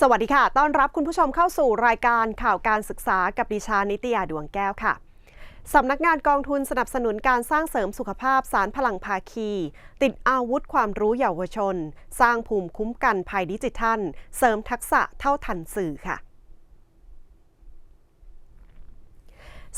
สวัสดีค่ะ ต้อนรับคุณผู้ชมเข้าสู่รายการข่าวการศึกษากับดิชานิตยาดวงแก้วค่ะ สำนักงานกองทุนสนับสนุนการสร้างเสริมสุขภาพสารพลังภาคี ติดอาวุธความรู้เยาวชน สร้างภูมิคุ้มกันภัยดิจิทัล เสริมทักษะเท่าทันสื่อค่ะ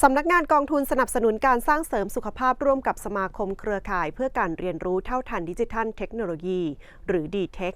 สำนักงานกองทุนสนับสนุนการสร้างเสริมสุขภาพร่วมกับสมาคมเครือข่ายเพื่อการเรียนรู้เท่าทันดิจิทัลเทคโนโลยี หรือ d t e c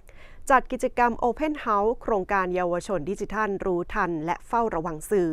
จัดกิจกรรม Open House โครงการเยาวชนดิจิทัล รู้ทัน และเฝ้าระวังสื่อ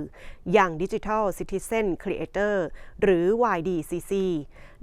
อย่าง Digital Citizen Creator หรือ YDCC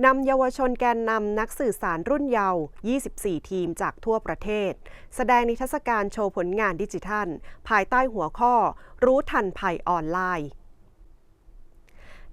นำเยาวชนแกนนำนักสื่อสารรุ่นเยาว์ 24 ทีมจากทั่วประเทศ แสดงนิทรรศการโชว์ผลงานดิจิทัล ภายใต้หัวข้อ รู้ทันภัยออนไลน์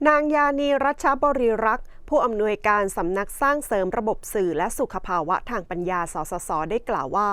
นางยานีรัชบริรักษ์ ผู้อำนวยการสำนักสร้างเสริมระบบสื่อและสุขภาวะทางปัญญา สสส ได้กล่าวว่า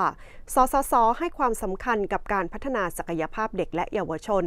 สสส ให้ความสำคัญกับการพัฒนาศักยภาพเด็กและเยาวชน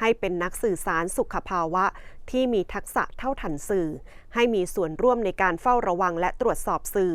ให้เป็นนักสื่อสารสุขภาวะที่มีทักษะเท่าทันสื่อ ให้มีส่วนร่วมในการเฝ้าระวังและตรวจสอบสื่อ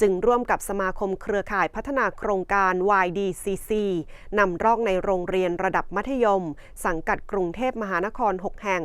จึงร่วมกับสมาคมเครือข่ายพัฒนาโครงการ YDCC นำร่องในโรงเรียนระดับมัธยม สังกัดกรุงเทพมหานคร 6 แห่ง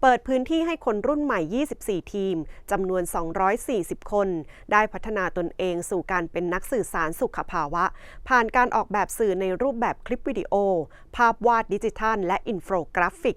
เปิดพื้นที่ให้คนรุ่นใหม่ 24 ทีมจำนวน 240 คน ได้พัฒนาตนเองสู่การเป็นนักสื่อสารสุขภาวะ ผ่านการออกแบบสื่อในรูปแบบคลิปวิดีโอ ภาพวาดดิจิทัล และอินโฟกราฟิก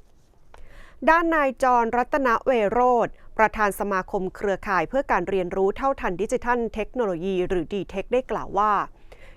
ด้านนายจรรัตนเวโรธประธานสมาคมเครือข่ายเพื่อการเรียนรู้เท่าทันดิจิทัลเทคโนโลยี หรือ d t e c h ได้กล่าวว่า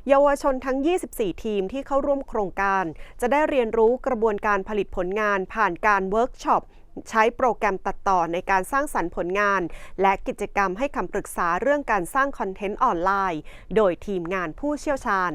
เยาวชนทั้ง 24 ทีมที่เข้าร่วมโครงการ จะได้เรียนรู้กระบวนการผลิตผลงานผ่านการเวิร์กช็อป ใช้โปรแกรมตัดต่อในการสร้างสรรค์ผลงาน และกิจกรรมให้คำปรึกษาเรื่องการสร้างคอนเทนต์ออนไลน์ โดยทีมงานผู้เชี่ยวชาญ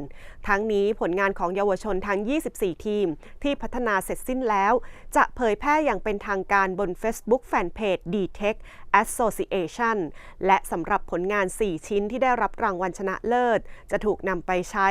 ทั้งนี้ผลงานของเยาวชนทั้ง 24 ทีม ที่พัฒนาเสร็จสิ้นแล้ว จะเผยแพร่อย่างเป็นทางการบน Facebook Fanpage d t e c h Association และสำหรับผลงาน 4 ชิ้นที่ได้รับรางวัลชนะเลิศ จะถูกนำไปใช้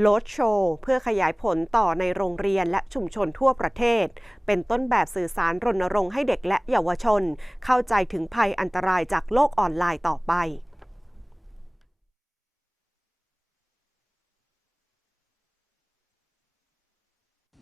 โลดโชว์ เพื่อขยายผลต่อในโรงเรียนและชุมชนทั่วประเทศ เป็นต้นแบบสื่อสารรณรงค์ให้เด็กและเยาวชน เข้าใจถึงภัยอันตรายจากโลกออนไลน์ต่อไป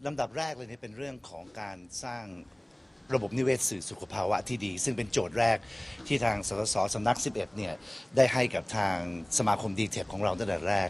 ลำดับแรกเลยนี่เป็นเรื่องของการสร้าง ระบบนิเวศสื่อสุขภาวะที่ดี ซึ่งเป็นโจทย์แรกที่ทางสสสสำนัก 11 เนี่ย ได้ให้กับทางสมาคมดีเทคของเราตั้งแต่แรก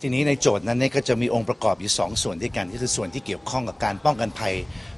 ทีนี้ในโจทย์นั้นเนี่ยก็จะมีองค์ประกอบอยู่ 2 ส่วนด้วยกันที่คือส่วนที่เกี่ยวข้องกับการป้องกันภัย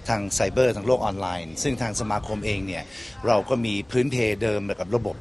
ทางไซเบอร์ทางโลกออนไลน์ ซึ่งทางสมาคมเองเนี่ย เราก็มีพื้นเพเดิมกับระบบ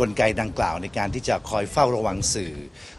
กลไกดังกล่าวในการที่จะคอยเฝ้าระวังสื่อ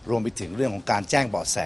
รวมไปถึงเรื่องของการแจ้งเบาะแส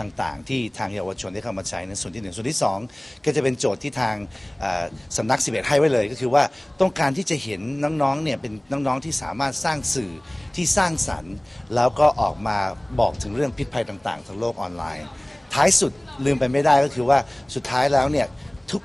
ต่างๆ ที่ทางเยาวชนได้เข้ามาใช้ในส่วนที่หนึ่งส่วนที่สองก็จะเป็นโจทย์ที่ทางเอ่อสำนักสิบเอ็ดให้ไว้เลย ก็คือว่าต้องการที่จะเห็นน้องๆเนี่ยเป็นน้องๆที่สามารถสร้างสื่อที่สร้างสรรค์ แล้วก็ออกมาบอกถึงเรื่องพิษภัยต่างๆทางโลกออนไลน์ ท้ายสุดลืมไปไม่ได้ก็คือว่าสุดท้ายแล้วเนี่ย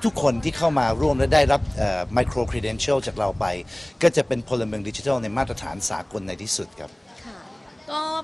ทุกๆ คนที่เข้ามาร่วมและได้รับไมโครเคร e เดนเชียลจากเราไป ก็จะเป็นพลเมืองดิจิทัลในมาตรฐานสากลในที่สุดครับ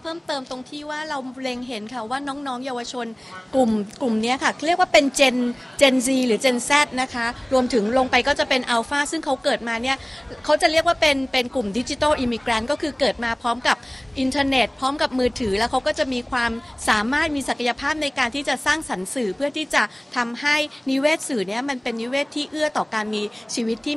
เพิ่มเติมตรงที่ว่าเราเล็งเห็นค่ะว่าน้องๆ เยาวชนกลุ่มกลุ่มนี้ค่ะเรียกว่าเป็นเจนเจน Z หรือเจน Z นะคะ รวมถึงลงไปก็จะเป็นอัลฟาซึ่งเขาเกิดมาเนี่ยเขาจะเรียกว่าเป็นเป็นกลุ่มดิจิทัลอิมิเกรนก็คือเกิดมาพร้อมกับอินเทอร์เน็ต พร้อมกับมือถือแล้วเขาก็จะมีความสามารถมีศักยภาพในการที่จะสร้างสรรค์สื่อเพื่อที่จะทำให้นิเวศสื่อเนี่ยมันเป็นนิเวศที่เอื้อต่อการมีชีวิตที่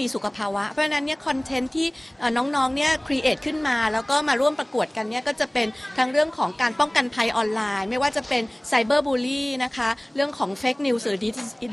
มีสุขภาวะ เพราะฉะนั้นเนี่ยคอนเทนต์ที่น้องๆเนี่ยครีเอทขึ้นมา แล้วก็มาร่วมประกวดกันเนี่ยก็จะเป็นทั้งเรื่องของการป้องกันภัยออนไลน์ ไม่ว่าจะเป็นไซเบอร์บูลลี่นะคะเรื่องของเฟกนิวส์หรือ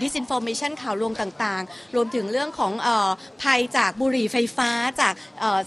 ดิสอินโฟเมชันข่าวลวงต่างๆ รวมถึงเรื่องของออภัยจากบุหรี่ไฟฟ้าจาก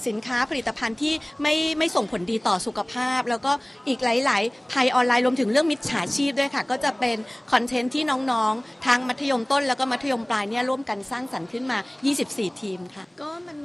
สินค้าผลิตภัณฑ์ที่ไม่ไม่ส่งผลดีต่อสุขภาพ แล้วก็อีกหลาย ๆ ภัยออนไลน์รวมถึงเรื่องมิจฉาชีพด้วยค่ะ ก็จะเป็นคอนเทนต์ที่น้องๆ ทางมัธยมต้นแล้วก็มัธยมปลายเนี่ยร่วมกันสร้างสรรค์ขึ้นมา 24 ทีมค่ะ ก็มัน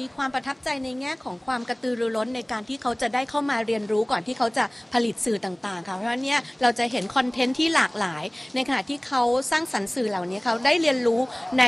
มีความประทับใจในแง่ของความกระตือรือร้นในการที่เขาจะได้เข้ามาเรียนรู้ก่อนที่เขาจะผลิตสื่อต่างๆค่ะเพราะฉะนั้นเนี่ยเราจะเห็นคอนเทนต์ที่หลากหลาย ในขณะที่เขาสร้างสรรค์สื่อเหล่านี้เขาได้เรียนรู้ใน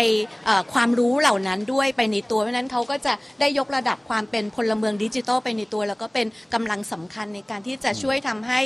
ความรู้เหล่านั้นด้วยไปในตัวเพราะฉะนั้นเขาก็จะได้ยกระดับความเป็นพลเมืองดิจิทัลไปในตัว แล้วก็เป็นกำลังสำคัญในการที่จะช่วยทำให้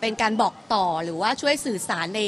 เป็นการบอกต่อหรือว่าช่วยสื่อสารใน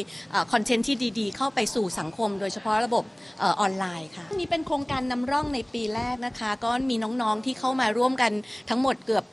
คอนเทนต์ที่ดีๆ เข้าไปสู่สังคม โดยเฉพาะระบบออนไลน์ค่ะนี่เป็นโครงการนำร่องในปีแรกนะคะ ก็มีน้องๆที่เข้ามาร่วมกันทั้งหมดเกือบ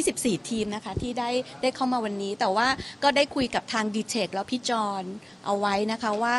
24 ทีมนะคะที่ได้ได้เข้ามาวันนี้ แต่ว่าก็ได้คุยกับทางดีเทคแล้วพี่จอนเอาไว้นะคะว่า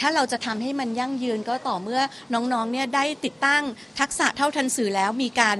ถ้าเราจะทำให้มันยั่งยืนก็ต่อเมื่อน้องๆเนี่ยได้ติดตั้งทักษะเท่าทันสื่อแล้วมีการ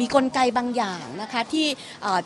มีกลไกบางอย่างนะคะที่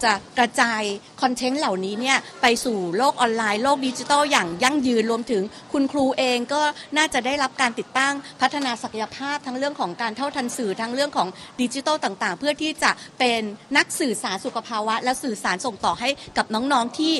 จะกระจายคอนเทนต์เหล่านี้เนี่ยไปสู่โลกออนไลน์โลกดิจิทัลอย่างยั่งยืนรวมถึงคุณครูเองก็น่าจะได้รับการติดตั้งพัฒนาศักยภาพทั้งเรื่องของการเท่าทันสื่อทั้งเรื่องของดิจิทัลต่างๆ เพื่อที่จะเป็นนักสื่อสารสุขภาวะ และสื่อสารส่งต่อให้กับน้องๆที่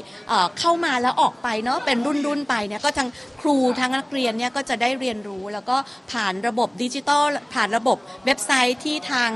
เข้ามาแล้วออกไปเนาะเป็นรุ่นๆไปเนี่ยก็ทั้งครูทั้งนักเรียนเนี่ยก็จะได้เรียนรู้ แล้วก็ผ่านระบบดิจิทัลผ่านระบบเว็บไซต์ที่ทาง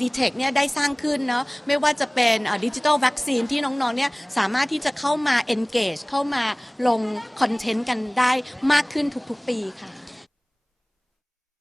ดีเทคเนี่ยได้สร้างขึ้นเนาะไม่ว่าจะเป็นดิจิทัลวัคซีนที่น้องๆเนี่ยสามารถที่จะเข้ามา engage เข้ามาลงคอนเทนต์กันได้มากขึ้นทุกๆ ปีค่ะ